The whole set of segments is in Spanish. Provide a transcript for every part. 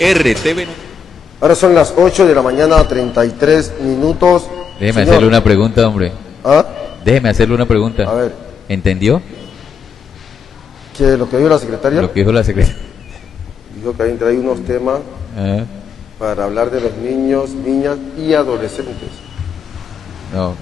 RTV. Ahora son las 8 de la mañana, 33 minutos. Déjeme Señor, hacerle una pregunta, hombre. ¿Ah? Déjeme hacerle una pregunta. A ver, ¿Entendió ¿qué, lo que dijo la secretaria? lo que dijo la secretaria? Dijo que ahí trae unos temas Ah, para hablar de los niños, niñas y adolescentes. no,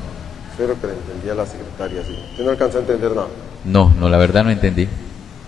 Espero que le entendía la secretaria, sí. Usted no alcanzó a entender nada. no, no, la verdad no entendí.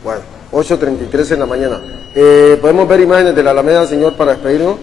Bueno, 8.33 en la mañana. Eh, ¿Podemos ver imágenes de la Alameda, señor, para despedirnos?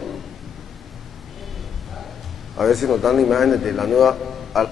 A ver si nos dan imágenes de la nueva,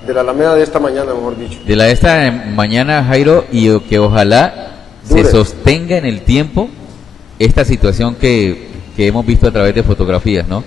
de la Alameda de esta mañana, mejor dicho. De la de esta mañana, Jairo, y que ojalá Dure. se sostenga en el tiempo esta situación que, que hemos visto a través de fotografías, ¿no?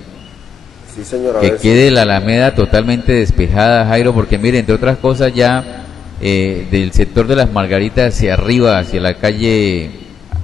Sí, señor, a que ver quede la Alameda totalmente despejada, Jairo, porque mire, entre otras cosas ya eh, del sector de las Margaritas hacia arriba, hacia la calle,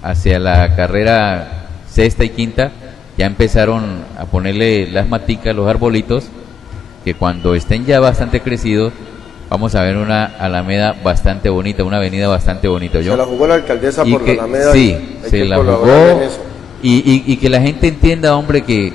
hacia la carrera sexta y quinta, ya empezaron a ponerle las maticas, los arbolitos, que cuando estén ya bastante crecidos, vamos a ver una Alameda bastante bonita, una avenida bastante bonita. Se ¿yo? la jugó la alcaldesa por que- la Alameda. sí, hay se la jugó y, y- y que la gente entienda, hombre, que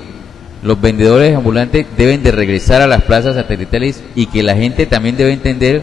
los vendedores ambulantes deben de regresar a las plazas satelitales y que la gente también debe entender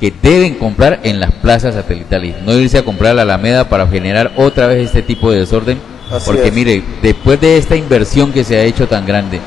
que deben comprar en las plazas satelitales, no irse a comprar a la Alameda para generar otra vez este tipo de desorden, Así porque es. mire, después de esta inversión que se ha hecho tan grande,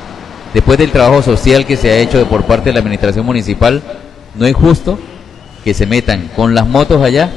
después del trabajo social que se ha hecho por parte de la administración municipal, no es justo que se metan con las motos allá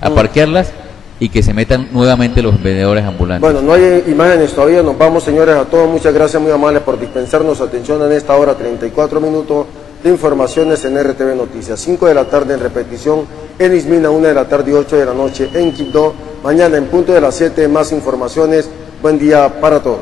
a Mm. parquearlas y que se metan nuevamente los vendedores ambulantes. Bueno, no hay imágenes todavía, nos vamos señores a todos, muchas gracias muy amables por dispensarnos atención en esta hora 34 minutos de informaciones en RTV Noticias, 5 de la tarde en repetición en Ismina, 1 de la tarde y 8 de la noche en Quibdó, mañana en punto de las 7 más informaciones, buen día para todos.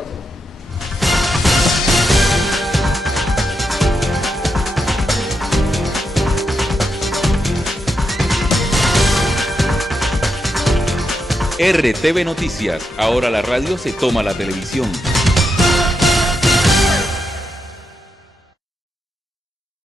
RTV Noticias. Ahora la radio se toma la televisión.